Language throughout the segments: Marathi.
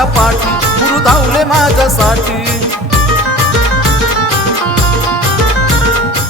माझ्या पाठी गुरु धावले माझ्यासाठी.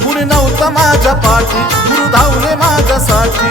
कुणी नव्हतं माझ्या पाठी गुरु धावले माझ्यासाठी.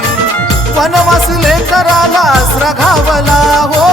वनवास लेकराला आसरा घावला हो.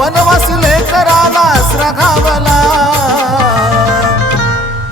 वनवास लेकराला आसरा घावला.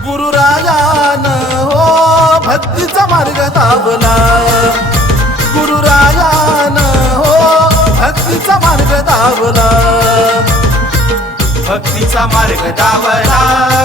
गुरुरायान हो भक्तीचा मार्ग दाबला गुरुरायान हो भक्तीचा मार्ग दाबला भक्तीचा मार्ग दावला.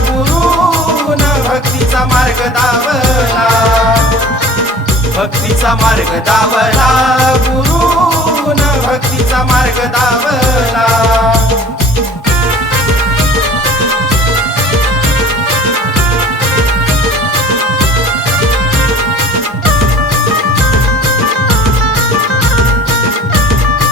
गुरुन भक्तीचा मार्ग दावला. भक्तीचा मार्ग दावला. गुरुन भक्तीचा मार्ग दावला.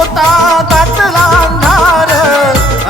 होता दाटला अंधार.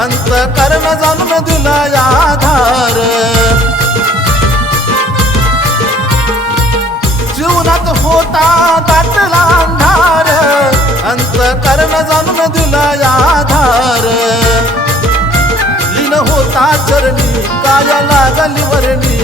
अंत कर्ण जाणून दिला आधार. जीवनात होता दाटला अंधार. अंत कर्ण जाणून दिला आधार. लीन होता चरणी काया लागली वरणी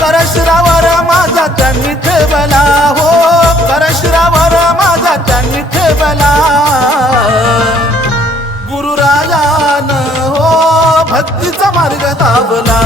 करशिरावर माझा त्यांनी ठेवला हो, भक्तीचा गुरु दाबला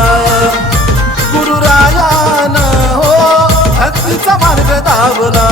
गुरुरायान हो भक्तीचा मार्ग दाबला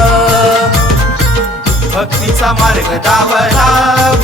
भक्तीचा मार्ग दावला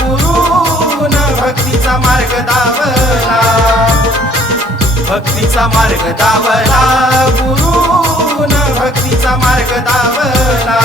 गुरुन भक्तीचा मार्ग दावला भक्तीचा मार्ग दावला गुरुन भक्तीचा मार्ग दावला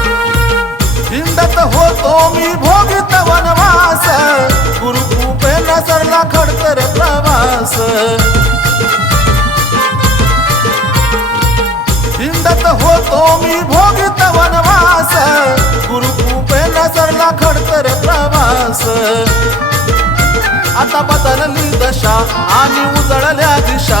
आणि उजळल्या दिशा.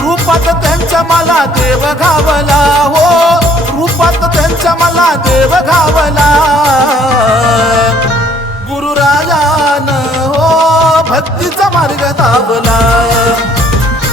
रूपात त्यांच्या मला देव घावला. हो रूपात त्यांच्या मला देव घावला. गुरुरायान हो भक्तीचा मार्ग दाबला.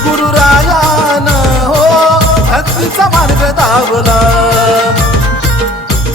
गुरुरायान हो भक्तीचा मार्ग दाबला.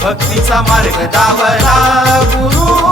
भक्तीचा मार्ग दावला गुरु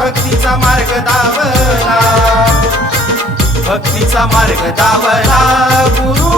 भक्तीचा मार्ग दावला भक्तीचा मार्ग दावला. गुरु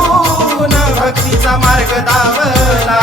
भक्तीचा मार्ग दावला.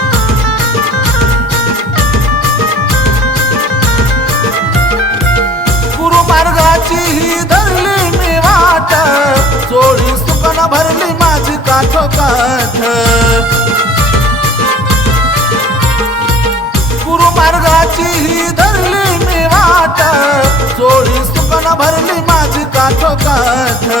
माझी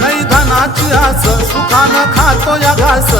नाही धनाची आस सुखान खातो या घास.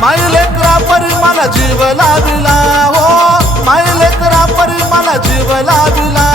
माई लेकरा परी मला जीव लाविला. हो माई लेकरा परी मला जीव लाविला.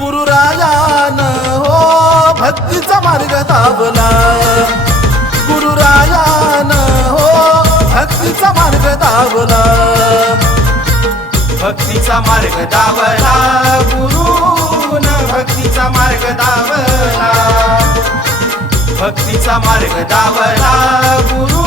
गुरुरायान हो भक्तीचा मार्ग दाबला. भक्तीचा मार्ग दावला. गुरुन भक्तीचा मार्ग दावला. भक्तीचा मार्ग दावला. गुरु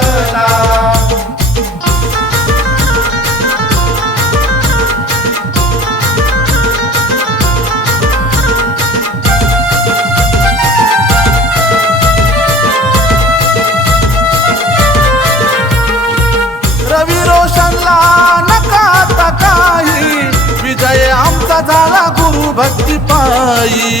भक्ती पायी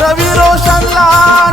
रवी रोशनला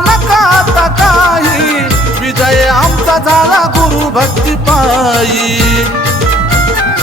नका आता काही. विजय आमचा झाला गुरु भक्ती पायी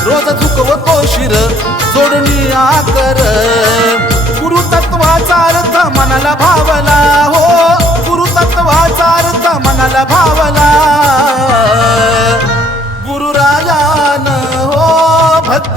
रोज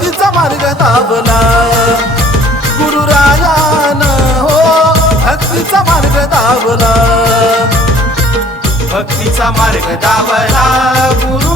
भक्तीचा मार्ग दाबला. गुरुरायान हो भक्तीचा मार्ग दाबला. भक्तीचा मार्ग दावला गुरु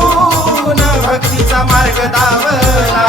भक्तीचा मार्ग दावला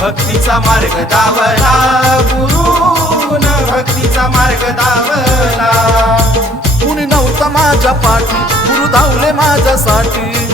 भक्तीचा मार्ग दावला गुरु भक्तीचा मार्ग दावला कुणी नव्हता माझ्या पाठी गुरु धावले माझ्यासाठी.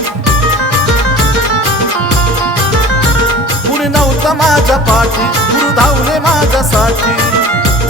होता माझ्या पाठी गुरु धावले माझ्यासाठी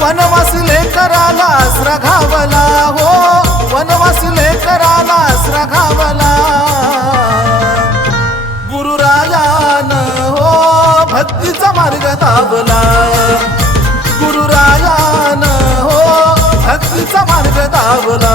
वनवासी लेकराला आसरा घावला हो. वनवासी लेकराला आसरा घावला. गुरुरायान हो भक्तीचा मार्ग दाबला. गुरुरायान हो भक्तीचा मार्ग दाबला.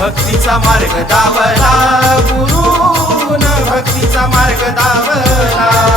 भक्तीचा मार्ग दावला गुरु भक्तीचा मार्ग दावला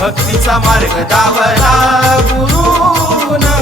भक्तीचा मार्ग दावला गुरु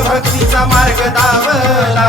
भक्तीचा मार्ग दावला